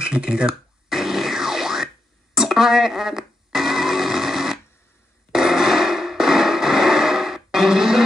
She can get. I am.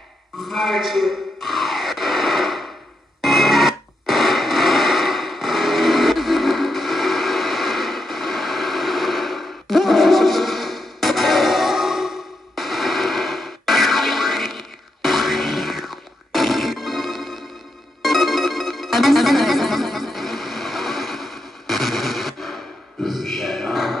Ist schön, ne?